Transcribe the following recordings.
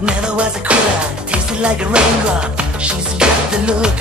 never was a quitter. Tasted like a raindrop. She's got the look.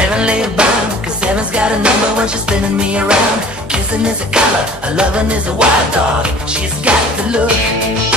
Heavenly bound, cause heaven's got a number when she's spinning me around. Kissing is a color, a loving is a wild dog. She's got the look.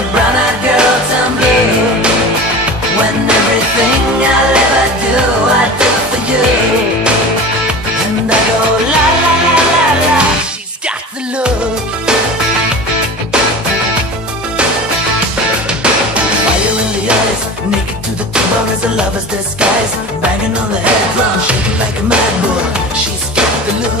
Tumor as a lover's disguise. Banging on the head drum, shaking like a mad bull. She's got the look.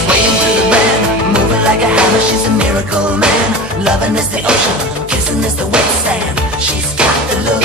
Swaying to the band, moving like a hammer, she's a miracle man. Loving is the ocean, kissing is the wet sand. She's got the look.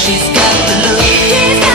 She's got the look.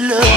Look.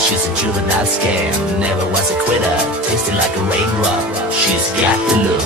she's a juvenile scam. Never was a quitter, tasting like a raindrop. She's got the look.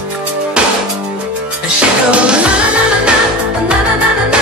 And she goes, na na na na na na na na.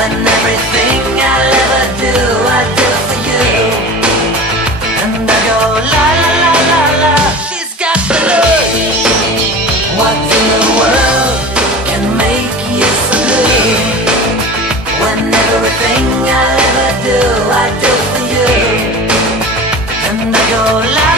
When everything I'll ever do, I do everything I ever do, I do for you. And I go like.